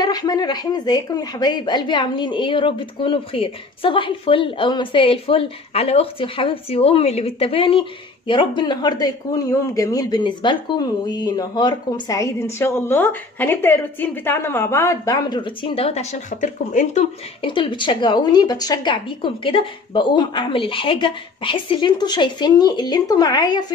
الله الرحمن الرحيم ازيكم يا حبايب قلبي؟ عاملين إيه؟ يا رب تكونوا بخير. صباح الفل أو مساء الفل على أختي وحبيبتي وأمي اللي بتتابعني. يا رب النهارده يكون يوم جميل بالنسبة لكم ونهاركم سعيد إن شاء الله. هنبدأ الروتين بتاعنا مع بعض. بعمل الروتين دوت عشان خاطركم أنتم أنتوا اللي بتشجعوني بتشجع بيكم كده. بقوم أعمل الحاجة. بحس ان أنتوا شايفيني اللي أنتوا معايا في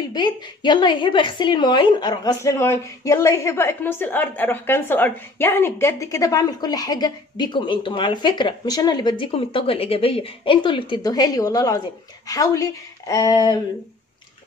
البيت. يلا يا هبة اغسلي المواعين. أروح غسل المواعين. يلا يا هبة اكنسي الأرض. أروح كنس الأرض. يعني بجد كده بعمل كل حاجة بيكم أنتم. على فكرة مش أنا اللي بديكم الطاقة الإيجابية أنتوا اللي بتدوها لي والله العظيم. حاولي آم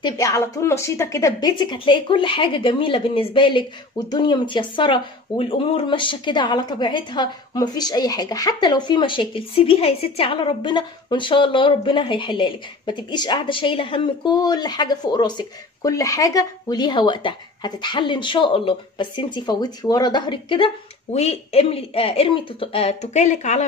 تبقي على طول نشيطة كده ببيتك هتلاقي كل حاجة جميلة بالنسبة لك والدنيا متيسرة والأمور ماشية كده على طبيعتها ومفيش أي حاجة. حتى لو في مشاكل سيبيها يا ستي على ربنا وإن شاء الله ربنا هيحلها لك. ما تبقيش قاعدة شايلة هم كل حاجة فوق راسك. كل حاجة وليها وقتها. هتتحل إن شاء الله. بس انتي فوتي ورا ظهرك كده وارمي آه ارمي آه تكالك على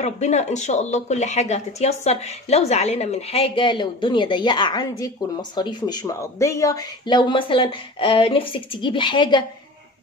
ربنا. إن شاء الله كل حاجة هتتيسر. لو زعلانة من حاجة لو الدنيا ضيقة عندك والمصاريف مش مقضيه لو مثلا آه نفسك تجيبي حاجة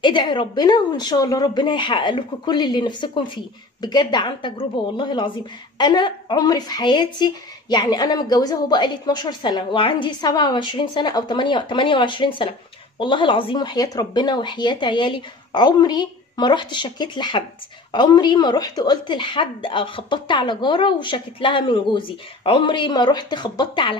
ادعي ربنا وإن شاء الله ربنا يحقق لكم كل اللي نفسكم فيه. بجد عن تجربة والله العظيم. أنا عمري في حياتي يعني أنا متجوزة اهو بقالي 12 سنة وعندي 27 سنة أو 8 28 سنة. والله العظيم وحياة ربنا وحياة عيالي عمري ما رحت شكيت لحد. عمري ما رحت قلت لحد أو خبطت على جارة وشكيت لها من جوزي. عمري ما رحت خبطت على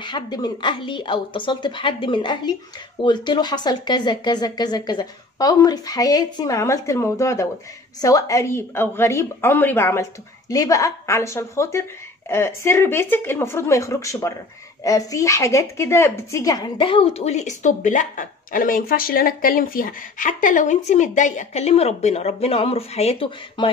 حد من أهلي أو اتصلت بحد من أهلي وقلت له حصل كذا كذا كذا كذا. عمري في حياتي ما عملت الموضوع دوت. سواء قريب أو غريب عمري ما عملته. ليه بقى؟ علشان خاطر آه، سر بيتك المفروض ما يخرجش بره. آه، في حاجات كده بتيجي عندها وتقولي استوب لا أنا ما ينفعش ان أنا اتكلم فيها. حتى لو انت متضايقة كلمي ربنا. ربنا عمره في حياته ما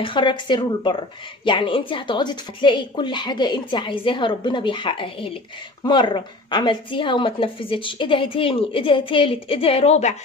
يخرج سره لبره. يعني انت هتقعدي تلاقي كل حاجة انت عايزاها ربنا بيحققها لك. مرة عملتيها وما تنفذتش. ادعي تاني. ادعي تالت. ادعي رابع.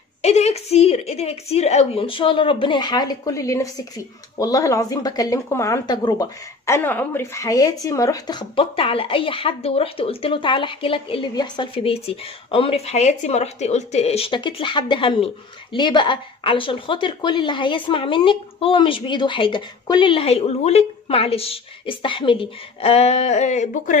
ادعي كتير. ادعي كتير قوي. وان شاء الله ربنا يحقق لك كل اللي نفسك فيه. والله العظيم بكلمكم عن تجربة. أنا عمري في حياتي ما رحت خبطت على أي حد ورحت قلت له تعالى أحكي لك إيه اللي بيحصل في بيتي. عمري في حياتي ما رحت قلت اشتكيت لحد همي. ليه بقى؟ علشان خاطر كل اللي هيسمع منك هو مش بإيده حاجة. كل اللي هيقوله لك معلش استحملي. آه بكرة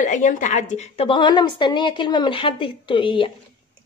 الأيام تعدي. طب هو أنا مستنية كلمة من حد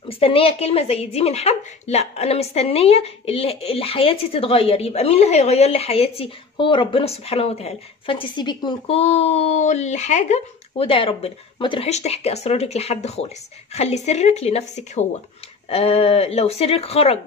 مستنية كلمة زي دي من حد؟ لا أنا مستنية اللي حياتي تتغير. يبقى مين اللي هيغير لي حياتي؟ هو ربنا سبحانه وتعالى. فأنت سيبك من كل حاجة وادعي ربنا. ما تروحيش تحكي أسرارك لحد خالص. خلي سرك لنفسك هو. آه لو سرك خرج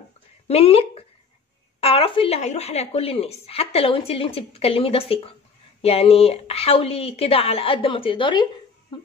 منك اعرفي اللي هيروح على كل الناس. حتى لو انت اللي انت بتتكلميه ده ثقة. يعني حاولي كده على قد ما تقدري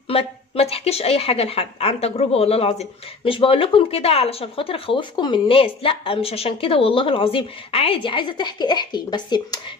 ما ما تحكيش أي حاجة لحد عن تجربة والله العظيم. مش بقول لكم كده علشان خاطر أخوفكم من الناس لأ مش عشان كده والله العظيم. عادي عايزة تحكي احكي. بس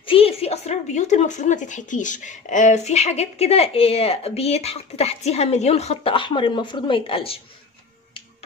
في في أسرار بيوت المفروض ما تتحكيش. آه، في حاجات كده آه، بيتحط تحتيها مليون خط أحمر المفروض ما يتقالش.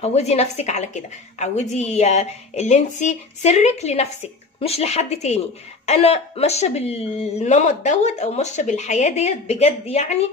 عودي نفسك على كده. عودي آه، اللي انت سرك لنفسك. مش لحد تاني. أنا ماشية بالنمط دوت أو ماشية بالحياة ديت بجد يعني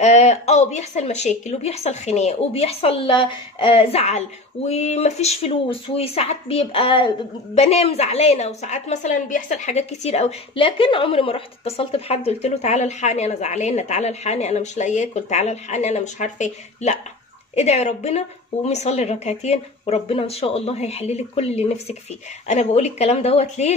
آه آه، بيحصل مشاكل وبيحصل خناق وبيحصل آه زعل ومفيش فلوس وساعات بيبقى بنام زعلانة وساعات مثلا بيحصل حاجات كتير قوي لكن عمري ما رحت اتصلت بحد قلت له تعالى الحقني أنا زعلانة تعالى الحقني أنا مش لاقيه اكل تعالى الحقني أنا مش عارفة إيه. لأ. ادعي ربنا وقومي صلي الركعتين وربنا إن شاء الله هيحل لك كل اللي نفسك فيه. أنا بقول الكلام دوت ليه؟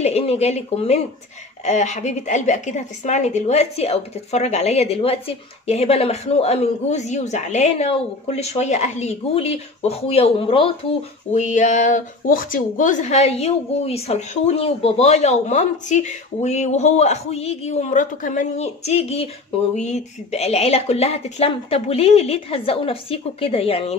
لأن جالي كومنت حبيبة قلبي أكيد هتسمعني دلوقتي أو بتتفرج عليا دلوقتي. يا هبة أنا مخنوقة من جوزي وزعلانة وكل شوية أهلي يجولي وأخويا ومراته و- وأختي وجوزها يجوا يصالحوني وبابايا ومامتي وهو أخوي يجي ومراته كمان تيجي والعيلة كلها تتلم. طب وليه ليه تهزقوا نفسيكوا كده؟ يعني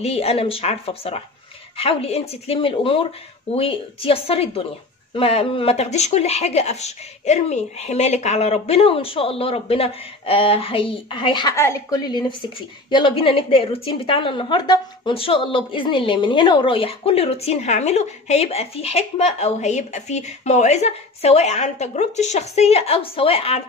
ليه؟ أنا مش عارفة بصراحة. حاولي انت تلمي الأمور وتيسري الدنيا. ما ما تاخديش كل حاجة قفش. ارمي حمالك على ربنا وإن شاء الله ربنا آه هي هيحقق لك كل اللي نفسك فيه. يلا بينا نبدأ الروتين بتاعنا النهارده وإن شاء الله بإذن الله من هنا ورايح كل روتين هعمله هيبقى فيه حكمة أو هيبقى فيه موعظة سواء عن تجربتي الشخصية أو سواء عن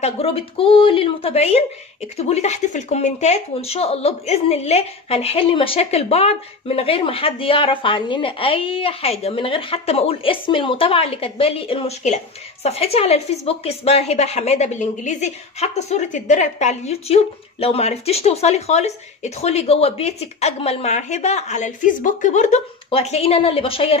تجربة كل المتابعين. اكتبوا لي تحت في الكومنتات وإن شاء الله بإذن الله هنحل مشاكل بعض من غير ما حد يعرف عننا أي حاجة من غير حتى ما أقول اسم المتابعة اللي كانت كاتبالي المشكلة. صفحتي على الفيسبوك اسمها هبة حمادة بالإنجليزي. حاطه صورة الدرع بتاع اليوتيوب. لو معرفتيش توصلي خالص ادخلي جوه بيتك أجمل مع هبة على الفيسبوك برضو وهتلاقيني أنا اللي بشير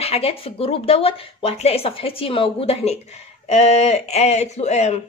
حاجات في الجروب دوت وهتلاقي صفحتي موجودة هناك. آه آه آه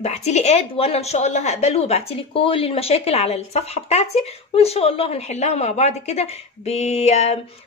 بعتي لي اد وأنا ان شاء الله هقبله وبعتي لي كل المشاكل على الصفحة بتاعتي وان شاء الله هنحلها مع بعض كده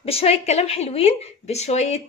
بشوية كلام حلوين بشوية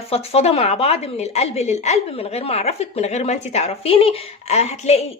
فضفضة مع بعض من القلب للقلب من غير ما أعرفك من غير ما انت تعرفيني. هتلاقي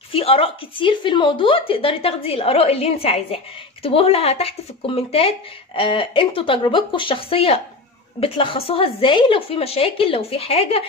في آراء كتير في الموضوع تقدري تاخدي الآراء اللي انت عايزاها. اكتبوها لها تحت في الكومنتات. أنتوا تجربتكم الشخصية بتلخصوها إزاي؟ لو في مشاكل لو في حاجة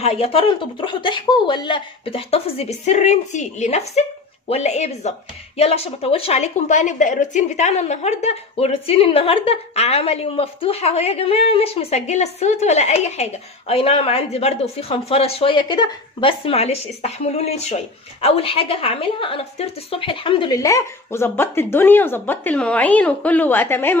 يا ترى أنتوا بتروحوا تحكوا ولا بتحتفظي بالسر انت لنفسك؟ ولا إيه بالظبط؟ يلا عشان ما اطولش عليكم بقى نبدأ الروتين بتاعنا النهارده. والروتين النهارده عملي ومفتوحه اهو يا جماعة مش مسجلة الصوت ولا اي حاجة. اي نعم عندي برده في خنفرة شوية كده بس معلش استحملوني شوية. أول حاجة هعملها أنا فطرت الصبح الحمد لله وظبطت الدنيا وظبطت المواعين وكله بقى تمام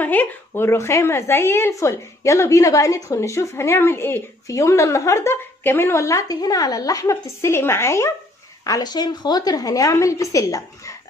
اهي والرخامة زي الفل. يلا بينا بقى ندخل نشوف هنعمل إيه في يومنا النهارده. كمان ولعت هنا على اللحمة بتتسلق معايا. علشان خاطر هنعمل بسلة.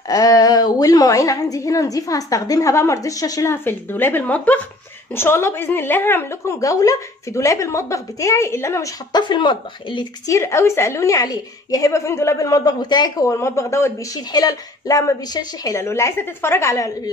آه والمواعين عندي هنا نضيفة هستخدمها بقى مرضتش أشيلها في الدولاب المطبخ. إن شاء الله بإذن الله هعمل لكم جولة في دولاب المطبخ بتاعي اللي أنا مش حاطاه في المطبخ اللي كتير قوي سألوني عليه. يا هبة فين دولاب المطبخ بتاعك؟ هو المطبخ دوت بيشيل حلل؟ لا ما بيشيلش حلل. واللي عايزة تتفرج على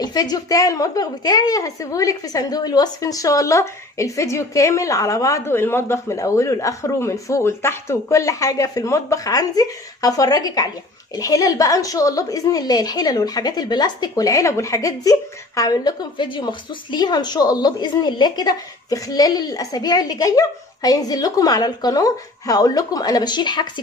الفيديو بتاع المطبخ بتاعي هسيبهولك في صندوق الوصف إن شاء الله. الفيديو كامل على بعضه المطبخ من أوله لآخره من فوق لتحت وكل حاجة في المطبخ عندي هفرجك عليها. الحلل بقى إن شاء الله بإذن الله الحلل والحاجات البلاستيك والعلب والحاجات دي هعمل لكم فيديو مخصوص ليها إن شاء الله بإذن الله كده في خلال الأسابيع اللي جاية. هينزل لكم على القناة هقول لكم أنا بشيل حاجتي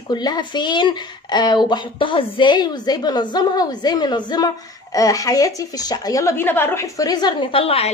كلها فين آه وبحطها إزاي وإزاي بنظمها وإزاي منظمة آه حياتي في الشقة. يلا بينا بقى نروح الفريزر نطلع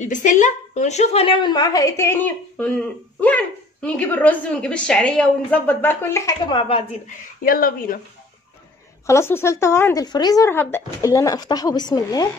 البسلة ونشوف هنعمل معاها إيه تاني ون... يعني نجيب الرز ونجيب الشعرية ونظبط بقى كل حاجة مع بعضينا. يلا بينا. خلاص وصلت اهو عند الفريزر هبدأ اللي أنا أفتحه. بسم الله.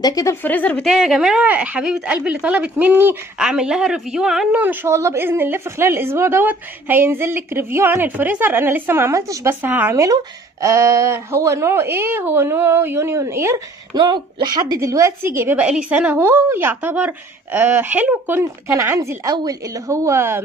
ده كده الفريزر بتاعي يا جماعة. حبيبة قلبي اللي طلبت مني أعمل لها review عنه. إن شاء الله بإذن الله في خلال الأسبوع دوت هينزل لك review عن الفريزر. أنا لسه ما عملتش بس هعمله. آه هو نوعه إيه؟ هو نوعه Unionaire نوعه لحد دلوقتي جايباه بقالي سنة أهو. يعتبر آه حلو. كنت كان عندي الأول اللي هو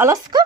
Alaska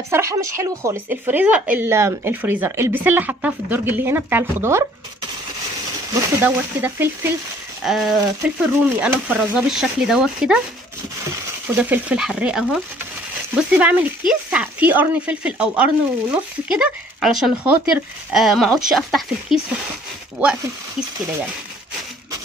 بصراحة مش حلو خالص. الفريزر الفريزر البسلة حطها في الدرج اللي هنا بتاع الخضار. بصوا دوت كده فلفل آه فلفل رومي أنا مفرزاه بالشكل دوت كده. وده فلفل حراق أهو. بصي بعمل الكيس في قرن فلفل أو قرن ونص كده علشان خاطر آه ما أقعدش أفتح في الكيس واقفل في الكيس كده يعني.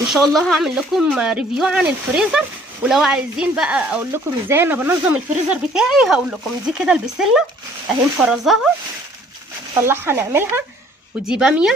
إن شاء الله هعمل لكم review عن الفريزر. ولو عايزين بقى أقول لكم إزاي أنا بنظم الفريزر بتاعي هقول لكم دي كده البسلة اهي مفرزاها طلعها نعملها ودي بامية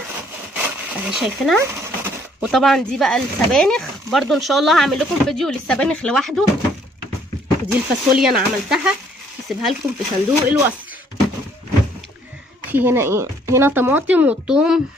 اهي شايفينها وطبعا دي بقى السبانخ برضو ان شاء الله هعمل لكم فيديو للسبانخ لوحده ودي الفاصوليا أنا عملتها هسيبها لكم في صندوق الوصف. في هنا إيه؟ هنا طماطم والثوم.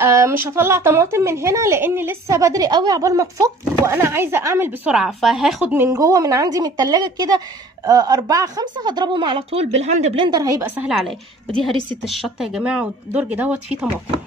آه مش هطلع طماطم من هنا لأن لسه بدري قوي عبال ما تفك وأنا عايزة أعمل بسرعة. فهاخد من جوه من عندي من التلاجة كده آه أربعة خمسة هضربهم على طول بال hand blender هيبقى سهل عليا. ودي هريسه الشطة يا جماعة والدرج دوت فيه طماطم.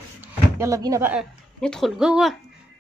يلا بينا بقى ندخل جوه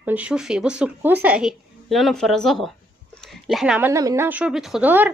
ونشوف إيه. بصوا الكوسة أهي اللي أنا مفرزاها. اللي إحنا عملنا منها شوربة خضار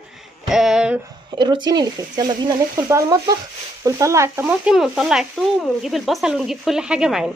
آه الروتين اللي فات. يلا بينا ندخل بقى المطبخ ونطلع الطماطم ونطلع الثوم ونجيب البصل ونجيب كل حاجة معانا.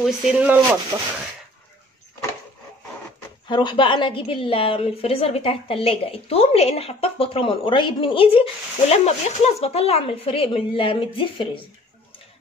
وسيبنا المطبخ. هروح بقى أنا أجيب من الفريزر بتاع التلاجة. التوم لأن حاطاه في بطرمان. قريب من إيدي ولما بيخلص بطلع من الفري من ال deep freezer.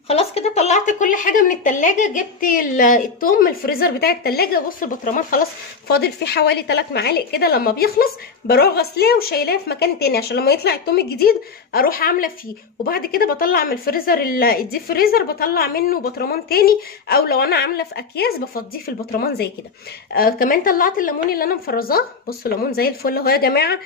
خلاص كده طلعت كل حاجة من التلاجة جبت التوم من الفريزر بتاع التلاجة بص البطرمان خلاص فاضل فيه حوالي 3 معالق كده لما بيخلص بروح غسلاه وشايلاه في مكان تاني عشان لما يطلع التوم الجديد أروح عامله فيه. وبعد كده بطلع من الفريزر ال deep freezer بطلع منه بطرمان تاني أو لو أنا عاملة في أكياس بفضيه في البطرمان زي كده. آه كمان طلعت الليمون اللي أنا مفرزاه. بصوا ليمون زي الفل أهو يا جماعة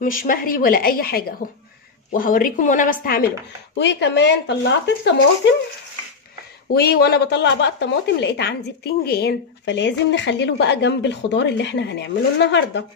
مش مهري ولا أي حاجة أهو وهوريكم وأنا بستعمله. وكمان طلعت الطماطم. وأنا بطلع بقى الطماطم لقيت عندي بتنجان فلازم نخلله بقى جنب الخضار اللي إحنا هنعمله النهارده.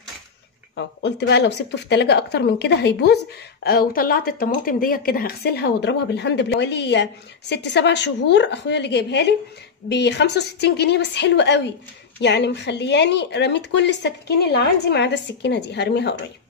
آه قلت بقى لو سبته في التلاجة أكتر من كده هيبوظ. آه وطلعت الطماطم ديت كده هغسلها واضربها بال hand blender حوالي ست سبع شهور أخويا اللي جايبها لي ب 65 جنيه بس حلوة قوي. يعني مخلياني رميت كل السكاكين اللي عندي ما عدا السكينة دي. هرميها قريب.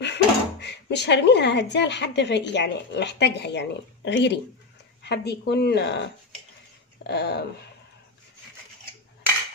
مش هرميها هديها لحد غير يعني محتاجها يعني غيري. حد يكون آه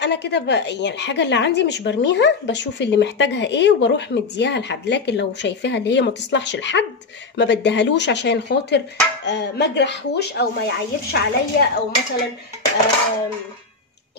أنا كده. يعني الحاجة اللي عندي مش برميها بشوف اللي محتاجها إيه وبروح مدياها لحد لكن لو شايفاها اللي هي ما تصلحش لحد ما بديهالوش عشان خاطر آه ما اجرحوش أو ما يعيبش عليا أو مثلا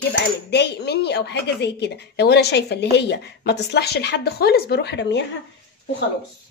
يبقى متضايق مني أو حاجة زي كده لو أنا شايفة اللي هي ما تصلحش لحد خالص بروح رميها وخلاص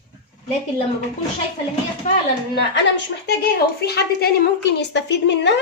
لكن لما بكون شايفة اللي هي فعلا أنا مش محتاجاها وفي حد تاني ممكن يستفيد منها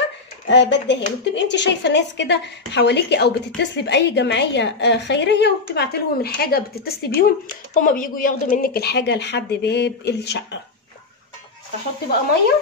آه بديها له. بتبقي انت شايفة ناس كده حواليكي أو بتتصلي بأي جمعية آه خيرية وبتبعت لهم الحاجة بتتصلي بيهم هما بيجوا ياخدوا منك الحاجة لحد باب الشقة. هحط بقى مية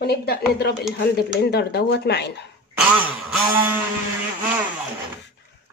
ونبدأ نضرب ال hand blender دوت معانا.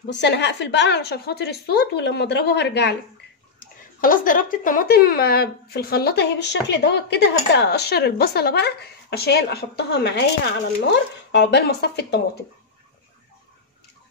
بص أنا هقفل بقى علشان خاطر الصوت ولما أضربه هرجع لك. خلاص ضربت الطماطم آه، في الخلاط اهي بالشكل دوت. كده هبدأ أقشر البصلة بقى عشان أحطها معايا على النار عقبال ما أصفي الطماطم.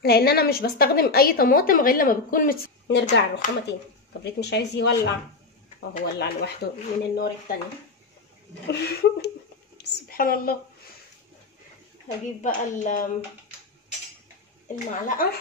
لأن أنا مش بستخدم أي طماطم غير لما بتكون متس... نرجع الرخامه تاني. كبريت مش عايز يولع. أهو ولع لوحده من النار التانية. سبحان الله. هجيب بقى ال- المعلقة.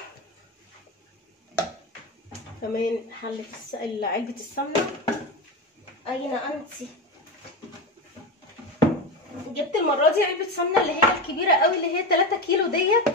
كمان حلة الس... علبة السمنة؟ أين أنت؟ جبت المرة دي علبة سمنة اللي هي الكبيرة قوي اللي هي 3 كيلو ديت.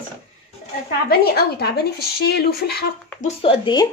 آه، تعباني قوي تعباني في الشيل وفي الحط بصوا قد إيه؟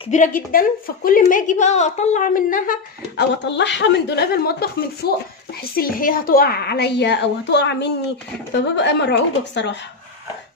كبيرة جدا. فكل ما أجي بقى أطلع منها أو أطلعها من دولاب المطبخ من فوق احس اللي هي هتقع عليا أو هتقع مني. فببقى مرعوبة بصراحة.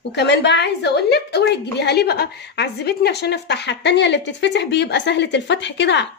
وكمان بقى عايزة أقول لك اوعي تجيبيها لي بقى عذبتني عشان أفتحها. التانية اللي بتتفتح بيبقى سهلة الفتح كده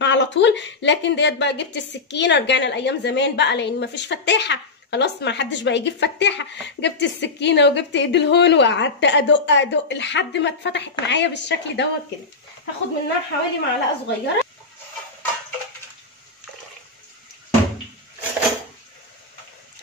على طول. لكن ديت بقى جبت السكينة رجعنا لأيام زمان بقى لأن مفيش فتاحة. خلاص ما حدش بقى يجيب فتاحة. جبت السكينة وجبت إيد الهون وقعدت أدق أدق لحد ما اتفتحت معايا بالشكل دوت كده. هاخد منها حوالي معلقة صغيرة.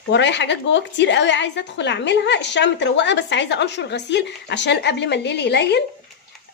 ورايا حاجات جوه كتير قوي عايزة أدخل أعملها. الشقه متروقة بس عايزة أنشر غسيل عشان قبل ما الليل يليل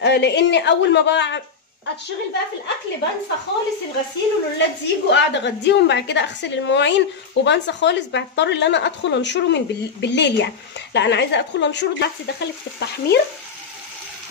آه لأن أول ما بقى أتشغل بقى في الأكل بنسى خالص الغسيل والولاد يجوا قاعدة أغديهم. بعد كده أغسل المواعين وبنسى خالص. بضطر إن أنا أدخل أنشره من بال- بالليل يعني. لا أنا عايزة أدخل أنشره. دلوقتي دخلت في التحمير.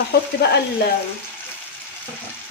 هحط بقى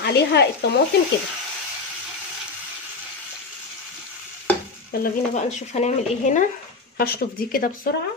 عليها الطماطم كده. يلا بينا بقى نشوف هنعمل إيه هنا. هشطف دي كده بسرعة.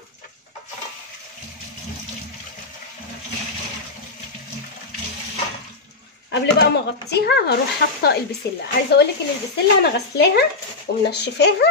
قبل بقى ما اغطيها هروح حاطة البسلة. عايزة أقول لك ان البسلة أنا غسلاها ومنشفاها.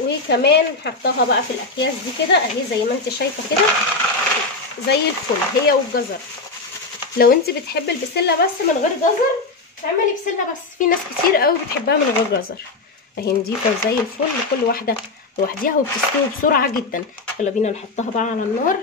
وكمان حطاها بقى في الأكياس دي كده اهي زي ما انت شايفة كده زي الفل. هي والجزر. لو انت بتحبي البسلة بس من غير جزر تعملي بسلة بس. في ناس كتير قوي بتحبها من غير جزر. اهي نضيفه زي الفل كل واحدة لوحديها وبتستوي بسرعة جدا. يلا بينا نحطها بقى على النار.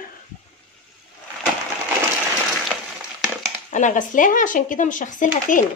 أنا غسلاها عشان كده مش هغسلها تاني.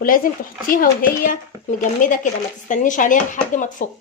ولازم تحطيها وهي مجمدة كده ما تستنيش عليها لحد ما تفك.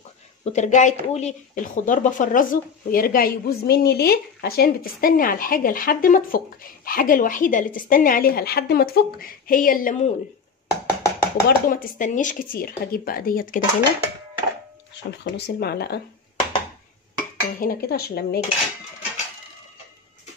وترجعي تقولي الخضار بفرزه ويرجع يبوظ مني ليه؟ عشان بتستني على الحاجة لحد ما تفك. الحاجة الوحيدة اللي تستني عليها لحد ما تفك هي الليمون. وبرده ما تستنيش كتير. هجيب بقى ديت كده هنا عشان خلاص المعلقة وهنا كده عشان لما أجي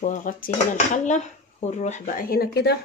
واغطي هنا الحلة ونروح بقى هنا كده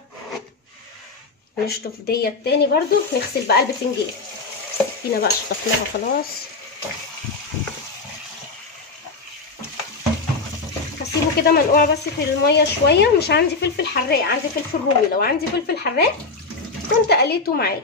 نشطف ديت تاني برضو نغسل بقى البتنجان هنا بقى شطفناها خلاص. هسيبه كده منقوع بس في المية شوية. مش عندي فلفل حراق عندي فلفل رومي. لو عندي فلفل حراق كنت قليته معاه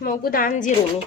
موجود عندي رومي.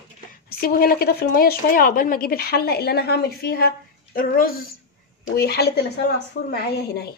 هسيبه هنا كده في المية شوية عقبال ما أجيب الحلة اللي أنا هعمل فيها الرز وحلة لسان العصفور معايا هنا أهي.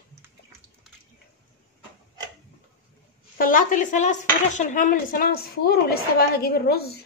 طلعت لسان عصفور عشان هعمل لسان عصفور ولسه بقى هجيب الرز.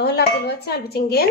هولع دلوقتي على البتنجان.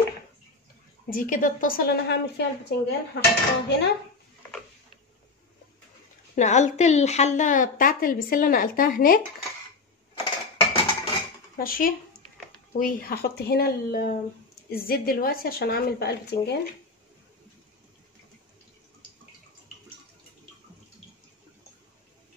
دي كده الطاسة اللي أنا هعمل فيها البتنجان. هحطها هنا. نقلت الحلة بتاعة البسلة نقلتها هناك. ماشي. وهحط هنا الزيت دلوقتي عشان أعمل بقى البتنجان.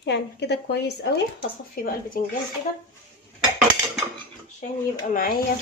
يعني كده كويس قوي. هصفي بقى البتنجان كده عشان يبقى معايا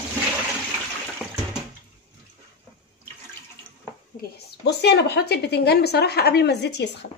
جاهز. بصي أنا بحط البتنجان بصراحة قبل ما الزيت يسخن.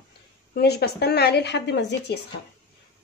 مش بستنى عليه لحد ما الزيت يسخن.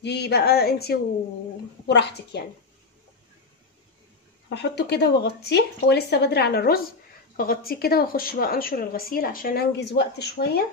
دي بقى أنتي و... وراحتك يعني. هحطه كده واغطيه. هو لسه بدري على الرز. هغطيه كده واخش بقى انشر الغسيل عشان انجز وقت شوية.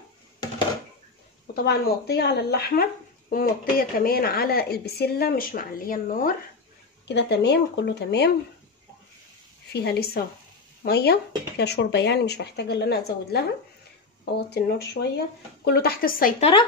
وطبعا موطية على اللحمة وموطية كمان على البسلة مش معلية النار. كده تمام كله تمام. فيها لسه مية فيها شوربة يعني مش محتاجة إن أنا أزود لها. أوطي النار شوية. كله تحت السيطرة.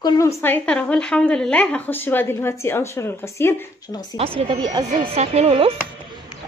كله مسيطر أهو الحمد لله. هخش بقى دلوقتي أنشر الغسيل عشان الغسيل العصر ده بيأذن الساعة اتنين ونص.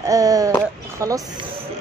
آه خلاص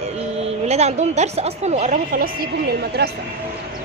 الولاد عندهم درس أصلا وقربوا خلاص يجوا من المدرسة.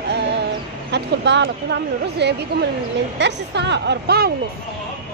آه هدخل بقى على طول أعمل الرز بيجوا من من الدرس الساعة أربعة ونص.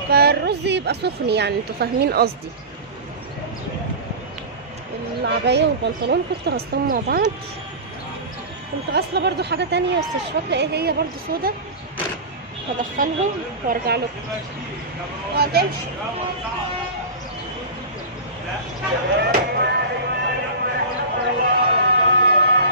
فالرز يبقى سخن يعني أنتوا فاهمين قصدي. العباية والبنطلون كنت غسلهم مع بعض. كنت غاسلة برضو حاجة تانية بس مش فاكرة إيه هي برضو سودا هدخلهم وأرجع لكم. وهتمشي.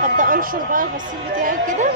هبدا أنشر بقى الغسيل بتاعي كده.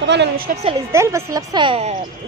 طبعا أنا مش لابسة الإسدال بس لابسة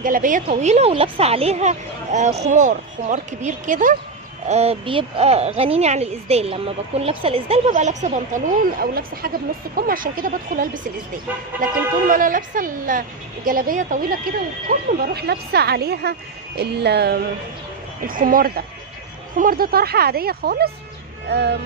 جلابية طويلة ولابسة عليها خمار خمار كبير كده. بيبقى غنيني عن الإسدال. لما بكون لابسة الإسدال ببقى لابسة بنطلون أو لابسة حاجة بنص كم عشان كده بدخل ألبس الإسدال. لكن طول ما أنا لابسة الجلابية طويلة كده والكم بروح لابسة عليها الخمار ده. الخمار ده طرحة عادية خالص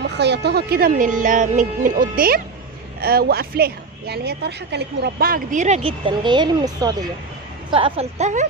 مخيطاها كده من من قدام وقافلاها. يعني هي طرحة كانت مربعة كبيرة جدا جاية لي من السعودية. فقفلتها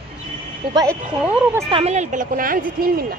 وبقت خمار وبستعملها البلكونه عندي اتنين منها.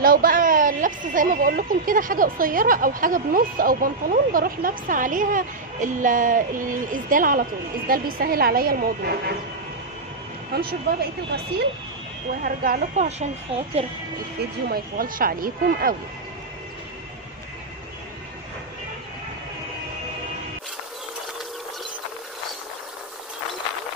لو بقى لابسه زي ما بقول لكم كده حاجة قصيرة أو حاجة بنص أو بنطلون بروح لابسة عليها الإسدال على طول. الإسدال بيسهل عليا الموضوع. هنشر بقى بقية الغسيل وهرجع لكم عشان خاطر الفيديو ما يطولش عليكم قوي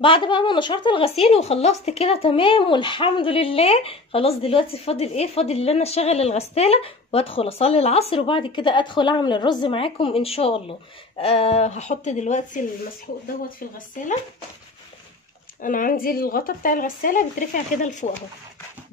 بعد بقى ما نشرت الغسيل وخلصت كده تمام والحمد لله خلاص دلوقتي فاضل إيه؟ فاضل إن أنا أشغل الغسالة وأدخل أصلي العصر وبعد كده أدخل أعمل الرز معاكم إن شاء الله. أه هحط دلوقتي المسحوق دوت في الغسالة. أنا عندي الغطا بتاع الغسالة بيترفع كده لفوق أهو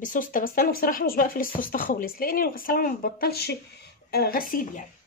بسوستة بس أنا بصراحة مش بقفل السوستة خالص لأن الغسالة ما بتبطلش آه غسيل يعني.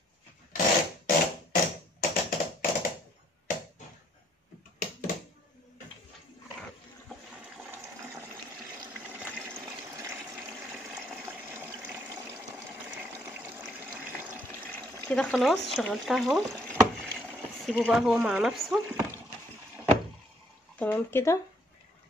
كده خلاص شغلتها اهو. سيبه بقى هو مع نفسه. تمام كده؟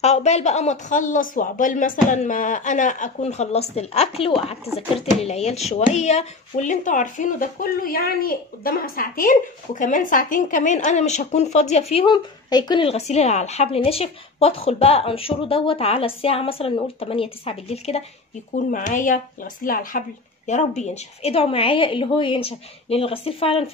عقبال بقى ما تخلص وعقبال مثلا ما أنا أكون خلصت الأكل وقعدت ذاكرت للعيال شوية واللي أنتوا عارفينه ده كله يعني قدامها ساعتين وكمان ساعتين كمان أنا مش هكون فاضية فيهم هيكون الغسيل على الحبل نشف وأدخل بقى أنشره دوت على الساعة مثلا نقول 8 9 بالليل كده يكون معايا الغسيل على الحبل. يا رب ينشف. ادعوا معايا اللي هو ينشف لأن الغسيل فعلا في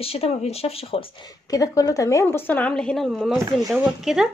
الشتاء ما بينشفش خالص. كده كله تمام. بصوا أنا عاملة هنا المنظم دوت كده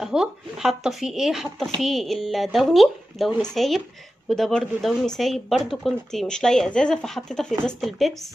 أهو. حاطة فيه إيه؟ حاطة فيه ال Downy Downy سايب. وده برضو Downy سايب. برضو كنت مش لاقية إزازة فحطيتها في إزازة البيبسي.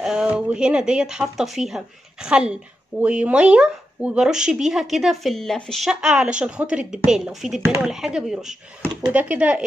آه وهنا ديت حاطة فيها خل ومية وبرش بيها كده في في الشقة علشان خاطر الدبان. لو في دبان ولا حاجة بيرش. وده كده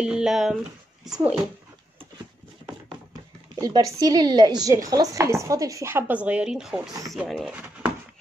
اسمه إيه؟ البرسيل ال- الجل خلاص خلص. فاضل فيه حبة صغيرين خالص يعني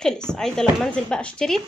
خلص. عايزة لما أنزل بقى أشتري.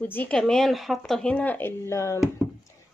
ودي كمان حاطة هنا ال-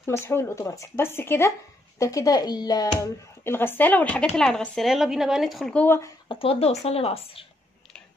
المسحوق الأوتوماتيك. بس كده ده كده ال- الغسالة والحاجات اللي على الغساله يلا بينا بقى ندخل جوه. أتوضى وأصلي العصر.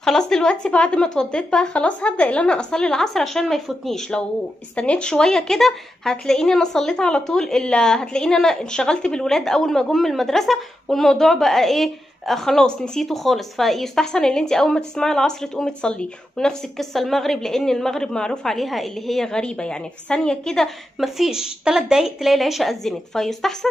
خلاص دلوقتي بعد ما اتوضيت بقى خلاص هبدأ ان أنا أصلي العصر عشان ما يفوتنيش. لو استنيت شوية كده هتلاقيني أنا صليت على طول ال- هتلاقيني أنا انشغلت بالولاد أول ما جم من المدرسة والموضوع بقى إيه آه خلاص نسيته خالص. فيستحسن إن انت أول ما تسمعي العصر تقومي تصلي. ونفس القصة المغرب لأن المغرب معروف عليها اللي هي غريبة. يعني في ثانية كده مفيش ثلاث دقايق تلاقي العشاء أذنت. فيستحسن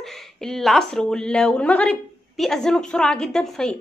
العصر وال- والمغرب بيأذنوا بسرعة جدا. في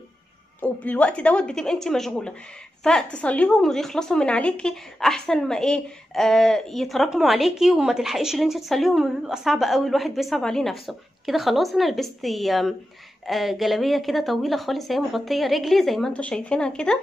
وبالوقت دوت بتبقى انت مشغولة. فتصليهم ويخلصوا من عليكي أحسن ما إيه آه يتراكموا عليكي وما تلحقيش اللي انت تصليهم بيبقى صعب قوي الواحد بيصعب عليه نفسه. كده خلاص أنا لبست آه جلابية كده طويلة خالص هي مغطية رجلي زي ما أنتم شايفينها كده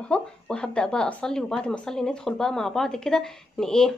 أهو. وهبدأ بقى أصلي وبعد ما أصلي ندخل بقى مع بعض كده ان إيه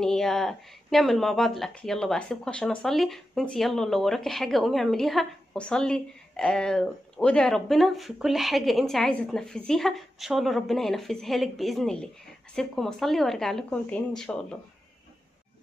ن- آه، نعمل مع بعض الأكل. يلا بقى اسيبكم عشان أصلي وانتي يلا لو وراكي حاجة قومي اعمليها وصلي. آه وادعي ربنا في كل حاجة انت عايزة تنفذيها. إن شاء الله ربنا هينفذها لك بإذن الله. هسيبكم أصلي وأرجع لكم تاني إن شاء الله.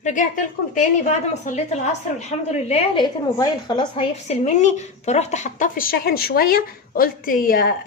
رجعت لكم تاني بعد ما صليت العصر والحمد لله لقيت الموبايل خلاص هيفصل مني فرحت حطاه في الشاحن شوية قلت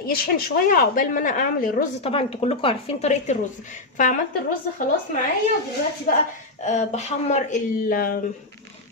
يشحن شوية عقبال ما أنا أعمل الرز. طبعا أنتوا كلكم عارفين طريقة الرز. فعملت الرز خلاص معايا ودلوقتي بقى آه، بحمر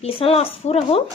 لسان العصفور أهو.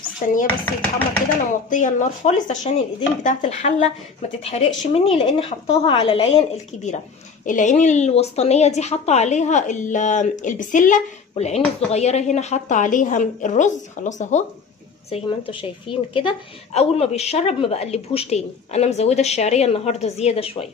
مستنياه بس يتحمر كده أنا موطيه النار خالص عشان الإيدين بتاعة الحلة ما تتحرقش مني لأن حطاها على العين الكبيرة. العين الوسطانية دي حاطة عليها ال- البسلة والعين الصغيرة هنا حاطة عليها الرز خلاص اهو زي ما أنتم شايفين كده. أول ما بيتشرب ما بقلبهوش تاني أنا مزودة الشعرية النهارده زيادة شوية.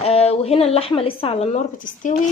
آه وهنا اللحمة لسه على النار بتستوي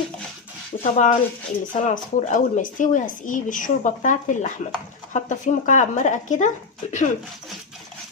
وطبعا اللسان العصفور أول ما يستوي هسقيه بالشوربة بتاعة اللحمة. حاطة فيه مكعب مرقة كده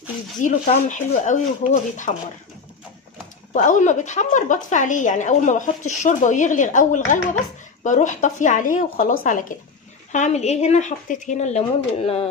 بيديله طعم حلو قوي وهو بيتحمر. وأول ما بيتحمر بطفي عليه يعني أول ما بحط الشوربة ويغلي اول غلوة بس بروح طفي عليه وخلاص على كده. هعمل إيه هنا؟ حطيت هنا الليمون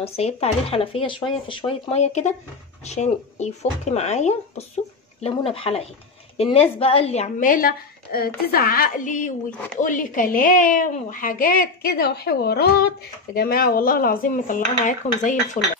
سيبت عليه الحنفية شوية في شوية مية كده عشان يفك معايا. بصوا ليمونة بحلقه الناس بقى اللي عمالة آه، تزعق لي وتقول لي كلام وحاجات كده وحوارات. يا جماعة والله العظيم مطلعة معاكم زي الفل.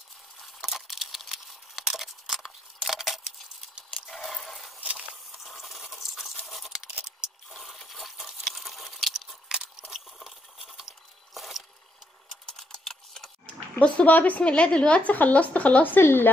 بقى بسم الله دلوقتي خلصت خلاص ال-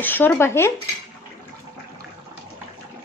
الشوربة اهي.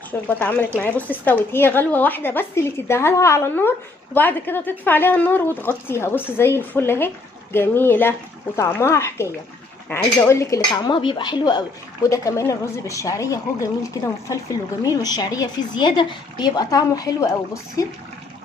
الشوربة اتعملت معايا. بص استوت. هي غلوة واحدة بس اللي تديها لها على النار وبعد كده تطفي عليها النار وتغطيها. بص زي الفل اهي. جميلة. وطعمها حكاية. عايزة أقول لك اللي طعمها بيبقى حلو قوي. وده كمان الرز بالشعرية. اهو جميل كده ومفلفل وجميل والشعرية فيه زيادة بيبقى طعمه حلو قوي. بصي.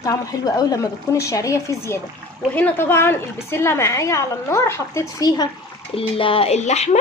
طعمه حلو قوي لما بتكون الشعرية فيه زيادة. وهنا طبعا البسلة معايا على النار حطيت فيها ال- اللحمة.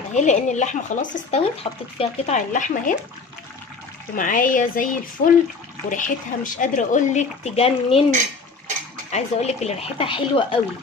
اهي لأن اللحمة خلاص استوت حطيت فيها قطع اللحمة أهي. ومعايا زي الفل وريحتها مش قادرة أقول لك تجنن. عايزة أقول لك اللي ريحتها حلوة قوي.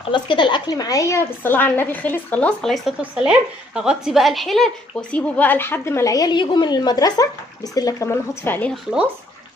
خلاص كده الأكل معايا بالصلاة على النبي خلص خلاص عليه الصلاة والسلام. هغطي بقى الحلل وأسيبه بقى لحد ما العيال يجوا من المدرسة. بسلة كمان هطفي عليها خلاص.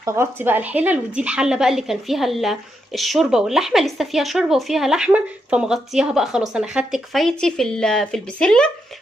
هغطي بقى الحلل ودي الحلة بقى اللي كان فيها ال- الشوربة واللحمة لسه فيها شوربة وفيها لحمة فمغطياها بقى خلاص. أنا خدت كفايتي في في البسلة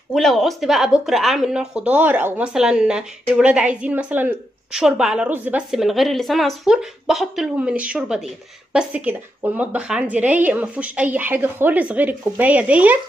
ولو عوزت بقى بكرة أعمل نوع خضار أو مثلا الولاد عايزين مثلا شوربة على رز بس من غير لسان عصفور بحط لهم من الشوربة ديت. بس كده والمطبخ عندي رايق ما فيهوش أي حاجة خالص غير الكوباية ديت.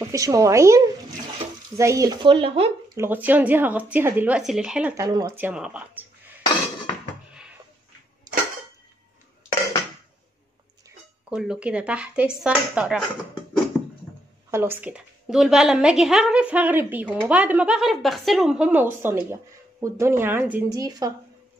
مفيش مواعين زي الفل أهو. الغطيان دي هغطيها دلوقتي للحلة تعالوا نغطيها مع بعض. كله كده تحت السيطرة. خلاص كده. دول بقى لما أجي هغرف هغرف بيهم. وبعد ما بغرف بغسلهم هما والصينية. والدنيا عندي نضيفه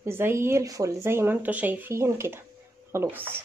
وزي الفل زي ما أنتوا شايفين كده. خلاص.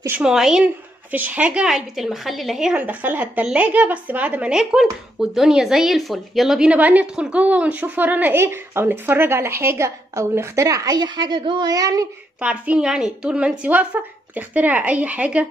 مفيش مواعين؟ مفيش حاجة علبة المخلل اهي هندخلها التلاجة بس بعد ما ناكل والدنيا زي الفل. يلا بينا بقى ندخل جوه ونشوف ورانا إيه أو نتفرج على حاجة أو نخترع اي حاجة جوه يعني. فعارفين يعني طول ما انت واقفة بتخترع اي حاجة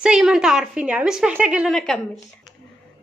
زي ما انت عارفين يعني مش محتاجة ان أنا اكمل.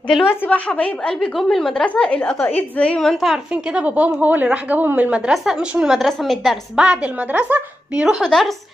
دلوقتي بقى حبايب قلبي جم من المدرسة القطاقيط زي ما أنتوا عارفين كده باباهم هو اللي راح جابهم من المدرسة مش من المدرسة من الدرس. بعد المدرسة بيروحوا درس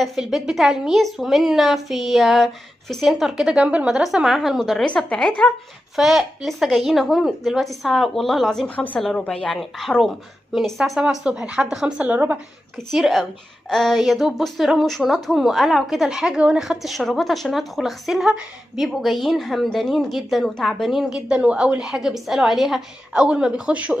في البيت بتاع ال Miss ومنا في آه، في center كده جنب المدرسة معاها المدرسة بتاعتها. فلسه جايين اهم دلوقتي الساعة والله العظيم خمسة الا ربع يعني حرام. من الساعة سبعة الصبح لحد خمسة إلا ربع. كتير قوي. آه يا دوب بصوا رموا شنطهم وقلعوا كده الحاجة وأنا خدت الشرابات عشان هدخل أغسلها. بيبقوا جايين همدانين جدا وتعبانين جدا وأول حاجة بيسألوا عليها أول ما بيخشوا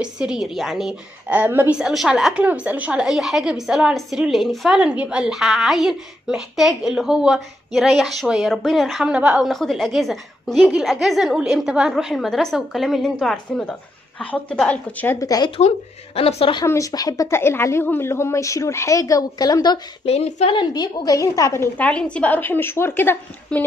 السرير. يعني آه ما بيسألوش على اكل ما بيسألوش على أي حاجة بيسألوا على السرير لأن فعلا بيبقى العيل محتاج اللي هو يريح شوية. ربنا يرحمنا بقى وناخد الأجازة. ونيجي الأجازة نقول إمتى بقى نروح المدرسة والكلام اللي أنتوا عارفينه ده. هحط بقى الكوتشات بتاعتهم. أنا بصراحة مش بحب أتقل عليهم اللي هم يشيلوا الحاجة والكلام ده لأن فعلا بيبقوا جايين تعبانين. تعالي انت بقى روحي مشوار كده من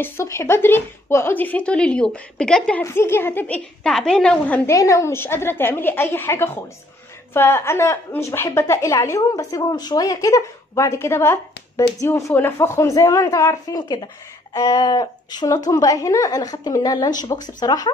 الصبح بدري واقعدي فيه طول اليوم. بجد هتيجي هتبقي تعبانة وهمدانة ومش قادرة تعملي أي حاجة خالص. فأنا مش بحب أتقل عليهم بسيبهم شوية كده وبعد كده بقى بديهم فوق نفخهم زي ما أنتوا عارفين كده. آه شنطهم بقى هنا. أنا خدت منها اللانش بوكس بصراحة.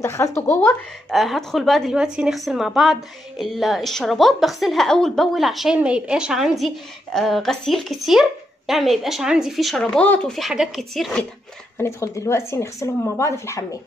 دخلته جوه آه هدخل بقى دلوقتي نغسل مع بعض ال- الشرابات. بغسلها أول بأول عشان ما يبقاش عندي آه غسيل كتير. يعني ما يبقاش عندي فيه شرابات وفي حاجات كتير كده. هندخل دلوقتي نغسلهم مع بعض في الحمام.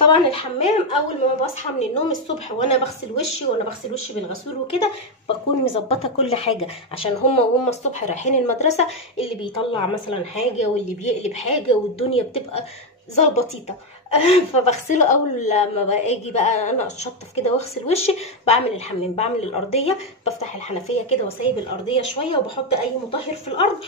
طبعا الحمام أول ما بصحى من النوم الصبح وأنا بغسل وشي وأنا بغسل وشي بالغسول وكده بكون مظبطة كل حاجة. عشان هما وهم الصبح رايحين المدرسة اللي بيطلع مثلا حاجة واللي بيقلب حاجة والدنيا بتبقى ظلبطيطه فبغسله أول ما باجي بقى أنا أتشطف كده وأغسل وشي بعمل الحمام بعمل الأرضية بفتح الحنفية كده وأسيب الأرضية شوية وبحط أي مطهر في الأرض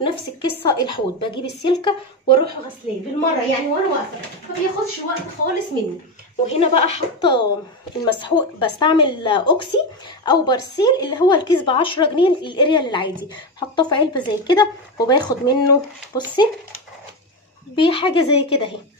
ونفس القصة الحوض. بجيب السلكة وأروح غسلاه بالمرة يعني وأنا واقفة ما بياخدش وقت خالص مني. وهنا بقى حاطة المسحوق بستعمل Oxi أو Persil اللي هو الكيس ب 10 جنيه ال Ariel العادي. حاطاه في علبة زي كده وباخد منه بصي بحاجة زي كده أهي.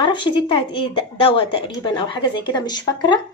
معرفش دي بتاعت إيه دواء تقريبا أو حاجة زي كده مش فاكرة.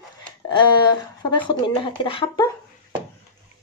آه فباخد منها كده حبة.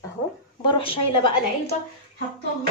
أهو بروح شايلة بقى العلبة حطاها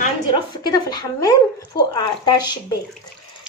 عندي رف كده في الحمام فوق بتاع الشباك.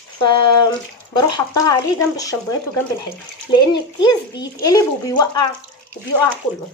فبروح حطها عليه جنب الشامبوهات وجنب الحاجة لأن الكيس بيتقلب وبيوقع وبيقع كله.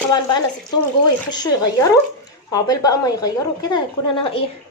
طبعا بقى أنا سبتهم جوه يخشوا يغيروا. وعقبال بقى ما يغيروا كده هيكون أنا إيه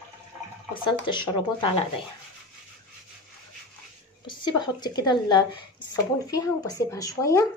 غسلت الشرابات على إيديا. بصي بحط كده ال- الصابون فيها وبسيبها شوية.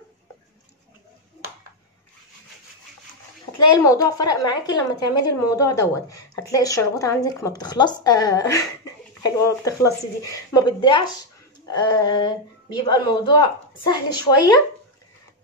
هتلاقي الموضوع فرق معاكي لما تعملي الموضوع دوت. هتلاقي الشربات عندك ما بتخلص آه حلوة ما بتخلص دي. ما بتضيعش آه بيبقى الموضوع سهل شوية.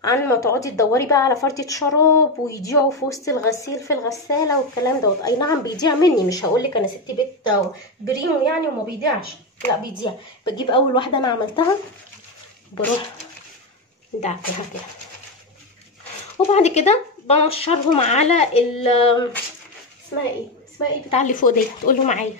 عن ما تقعدي تدوري بقى على فردة شراب ويضيعوا في وسط الغسيل في الغسالة والكلام دوت. أي نعم بيضيع مني. مش هقولك أنا ست بيت بريمو يعني وما بيضيعش. لا بيضيع. بجيب أول واحدة أنا عملتها بروح دعكها كده. وبعد كده بنشرهم على ال اسمها إيه؟ اسمها إيه؟ بتاع اللي فوق دي. تقولوا معايا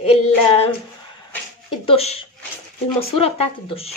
ال- الدش الماسورة بتاعت الدش.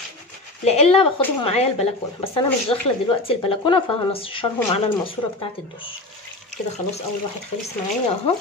لا باخدهم معايا البلكونة. بس أنا مش داخلة دلوقتي البلكونة فهنشرهم على الماسورة بتاعت الدش كده خلاص أول واحد خلص معايا أهو.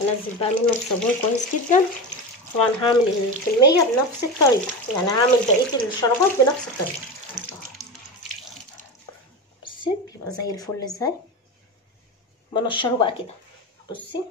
هنزل بقى منه الصابون كويس جدا. طبعا هعمل الكمية بنفس الطريقة. يعني هعمل بقية الشرابات بنفس الطريقة. بصي بيبقى زي الفل إزاي. بنشره بقى كده. بصي.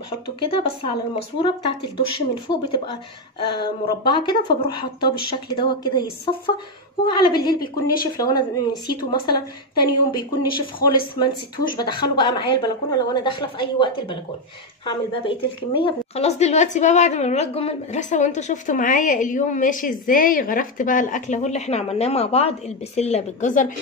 بحطه كده بس على الماسورة بتاعت الدش من فوق بتبقى آه مربعة كده فبروح حاطاه بالشكل دوت كده يتصفى. وعلى بالليل بيكون نشف لو أنا نسيته مثلا تاني يوم بيكون نشف خالص ما نسيتوش بدخله بقى معايا البلكونة لو أنا داخلة في أي وقت البلكونة. هعمل بقى بقية الكمية. خلاص دلوقتي بقى بعد ما الولاد جم المدرسة وانتوا شفتوا معايا اليوم ماشي إزاي غرفت بقى الأكل أهو اللي إحنا عملناه مع بعض البسلة بالجزر.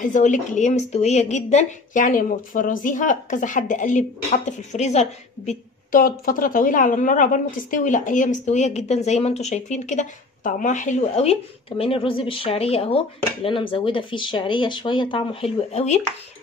عايزة أقول لك اللي هي مستوية جدا يعني لما بتفرزيها كذا حد قال لي بتحط في الفريزر بت تقعد فترة طويلة على النار عقبال ما تستوي. لا هي مستوية جدا زي ما أنتوا شايفين كده. طعمها حلو قوي. كمان الرز بالشعرية اهو اللي أنا مزودة فيه الشعرية شوية طعمه حلو قوي.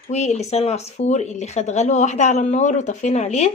واللسان العصفور اللي خد غلوة واحدة على النار وطفينا عليه.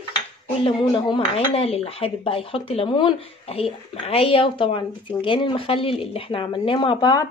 والليمون اهو معانا. للي حابب بقى يحط ليمون اهي معايا. وطبعا البتنجان المخلل اللي إحنا عملناه مع بعض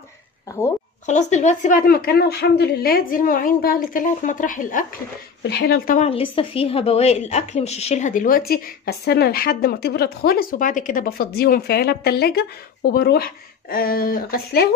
اهو. خلاص دلوقتي بعد ما كنا الحمد لله دي المواعين بقى اللي طلعت مطرح الأكل. والحلل طبعا لسه فيها بواقي الأكل مش هشيلها دلوقتي هستنى لحد ما تبرد خالص وبعد كده بفضيهم في علب تلاجة وبروح آه غسلاهم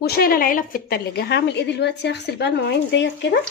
وشايلة العلب في التلاجة. هعمل إيه دلوقتي؟ هغسل بقى المواعين ديت كده.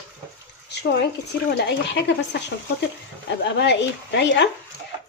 مش مواعين كتير ولا أي حاجة بس عشان خاطر أبقى بقى إيه رايقة.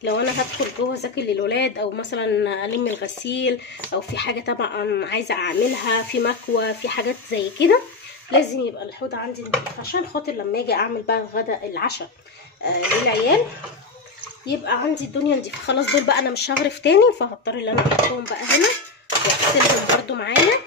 لو أنا هدخل جوه أذاكر للولاد أو مثلا ألم الغسيل أو في حاجة طبعا عايزة أعملها في مكوى في حاجات زي كده لازم يبقى الحوض عندي عشان خاطر لما أجي أعمل بقى الغدا العشاء آه للعيال يبقى عندي الدنيا نضيفه خلاص دول بقى أنا مش هغرف تاني فهضطر إن أنا أحطهم بقى هنا وأغسلهم برده معايا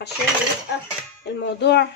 عشان يبقى الموضوع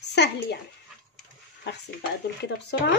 سهل يعني. هغسل بقى دول كده بسرعة.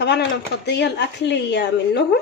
طبعا أنا مفضية الأكل منهم.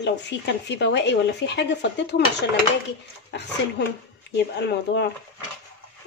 لو في كان في بواقي ولا في حاجة فضيتهم عشان لما أجي أغسلهم يبقى الموضوع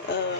آه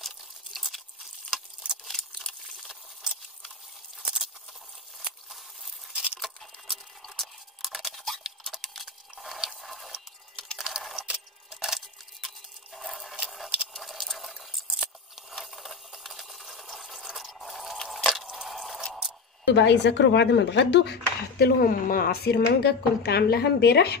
بقى يذاكروا بعد ما اتغدوا هحط لهم عصير مانجا كنت عاملاها امبارح.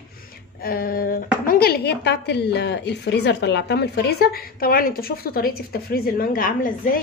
آه مانجا اللي هي بتاعه الفريزر طلعتها من الفريزر. طبعا أنتوا شفتوا طريقتي في تفريز المانجا عاملة إزاي.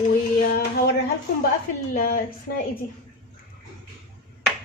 وهوريها لكم بقى في اسمها إيه دي؟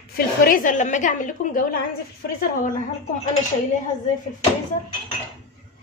في الفريزر. لما أجي اعمل لكم جولة عندي في الفريزر هوريها لكم أنا شايلاها إزاي في الفريزر.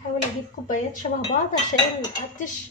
هحاول أجيب كوبايات شبه بعض عشان محدش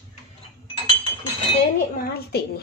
يتخانق مع التاني.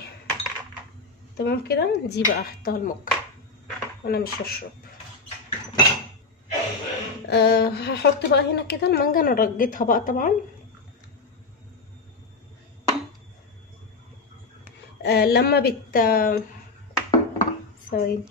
تمام كده؟ دي بقى احطها المج وأنا مش هشرب. أه هحط بقى هنا كده المانجا أنا رجيتها بقى طبعا. أه لما بت ثواني.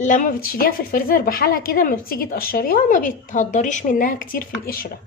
لما بتشيليها في الفريزر بحالها كده لما بتيجي تقشريها ما بتهدريش منها كتير في القشرة.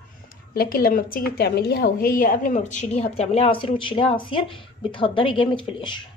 لكن لما بتيجي تعمليها وهي قبل ما بتشيليها بتعمليها عصير وتشيليها عصير بتهدري جامد في القشرة.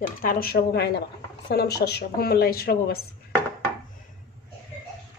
يلا تعالوا اشربوا معانا بقى بس أنا مش هشرب هم اللي هيشربوا بس.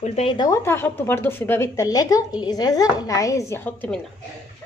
والباقي دوت هحطه برده في باب التلاجة الإزازة اللي عايز يحط منها.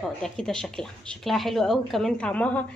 اهو ده كده شكلها شكلها حلو قوي كمان طعمها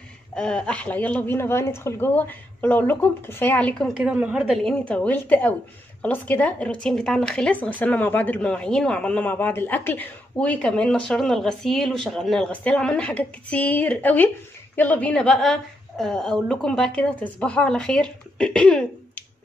أحلى. يلا بينا بقى ندخل جوه. ولا أقول لكم كفاية عليكم كده النهارده لأني طولت قوي. خلاص كده الروتين بتاعنا خلص غسلنا مع بعض المواعين وعملنا مع بعض الأكل وكمان نشرنا الغسيل وشغلنا الغسال عملنا حاجات كتير قوي. يلا بينا بقى أقول لكم بقى كده تصبحوا على خير.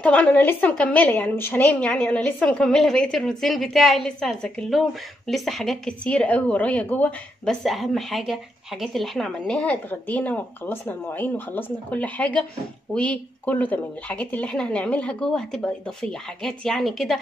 طبعا أنا لسه مكملة يعني مش هنام يعني أنا لسه مكملة بقية الروتين بتاعي لسه هذاكر لهم ولسه حاجات كتير قوي ورايا جوه. بس أهم حاجة الحاجات اللي إحنا عملناها اتغدينا وخلصنا المواعين وخلصنا كل حاجة وكله تمام. الحاجات اللي إحنا هنعملها جوه هتبقى إضافية حاجات يعني كده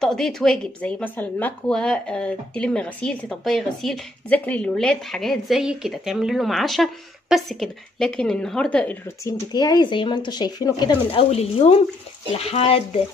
تقضية واجب زي مثلا مكوى أه تلمي غسيل تطبقي غسيل تذاكري للولاد حاجات زي كده تعملي لهم عشاء بس كده. لكن النهارده الروتين بتاعي زي ما أنتم شايفينه كده من أول اليوم لحد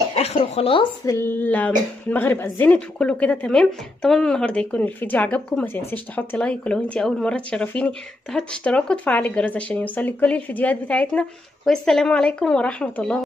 آخره خلاص المغرب أذنت وكله كده تمام. طبعا النهارده يكون الفيديو عجبكم. ما تنسيش تحطي لايك ولو انت أول مرة تشرفيني تحطي اشتراك وتفعلي الجرس عشان يوصلك كل الفيديوهات بتاعتنا. والسلام عليكم ورحمة الله.